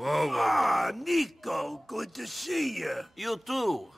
whoa. Ah, Niko, good to see you. You too.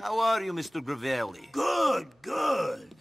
How are you, Mr. Gravelli? Good, good.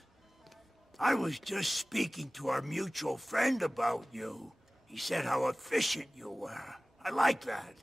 I was just speaking to our mutual friend about you. He said how efficient you were. I like that.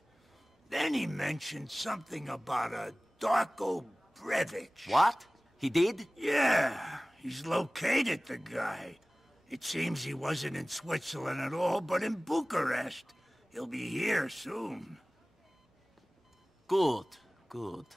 Then he mentioned something about a Darko Brevic. What? He did? Yeah, he's located the guy. It seems he wasn't in Switzerland at all, but in Bucharest. He'll be here soon. Good, good.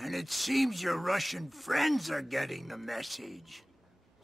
And it seems your Russian friends are getting the message.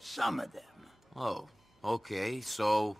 Some of them. Oh, okay, so...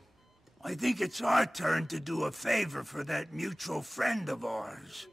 I think it's our turn to do a favor for that mutual friend of ours.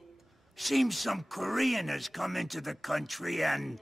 Seems some Korean has come into the country and...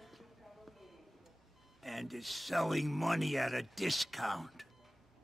and is selling money at a discount.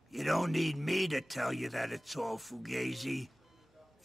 You don't need me to tell you that it's all Fugazi.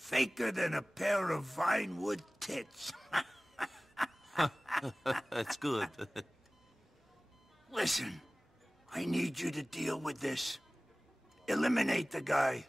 Faker than a pair of Vinewood tits. That's good. Listen, I need you to deal with this. Eliminate the guy.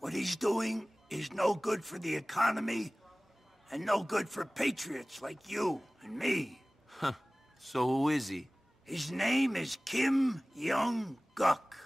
What he's doing is no good for the economy and no good for patriots like you and me. so who is he? His name is Kim Young-guk.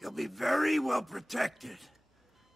He'll be very well protected.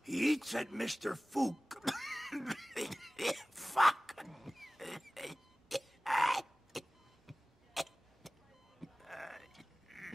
He eats at Mr. Fook. Fuck.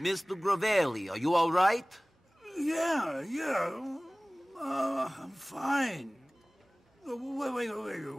Mr. Gravelli, are you all right? Yeah, yeah. Uh, I'm fine. Wait, wait, wait, wait.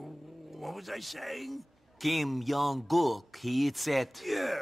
What was I saying? Kim Jong-guk, he eats at... Yeah,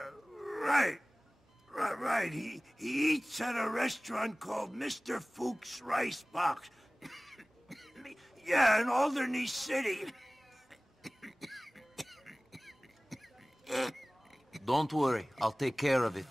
right. Right, right. He, he eats at a restaurant called Mr. Fook's Rice Box. Yeah, in Alderney City. Don't worry, I'll take care of it.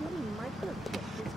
Getting microchipped is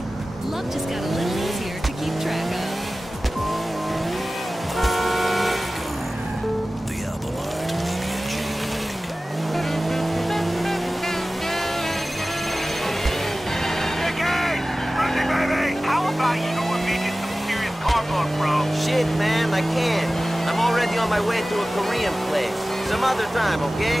How you go and make it some serious cargo, bro? Shit, man, I can't. I'm already on my way to a Korean place. Some other time, okay?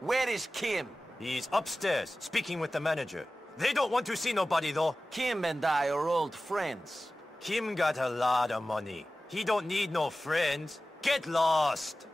Where is Kim? He's upstairs, speaking with the manager. They don't want to see nobody, though. Kim and I are old friends. Kim got a lot of money. He don't need no friends. Get lost!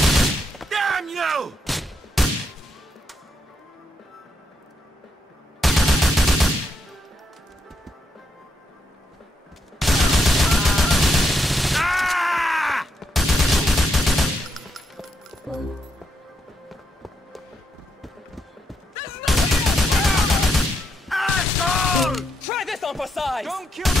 On for! Don't kill me!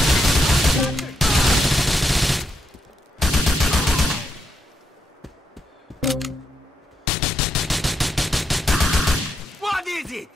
What is it?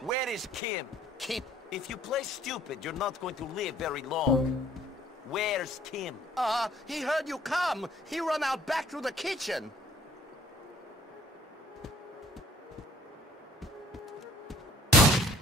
Where is Kim? Kim. If you play stupid, you're not going to live very long. Where's Tim? Uh, he heard you come. He run out back to the kitchen.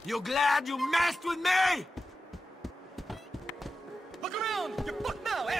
You glad you messed with me? Look around! You fuck now, asshole!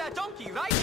That donkey, right? We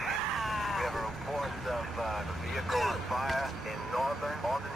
have a report of uh, vehicle on fire in northern Alderney City.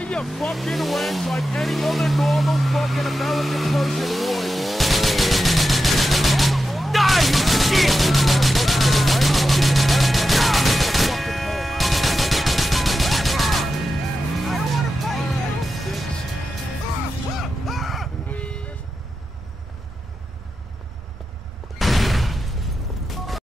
Pay your fucking rent like any other normal fucking American person would.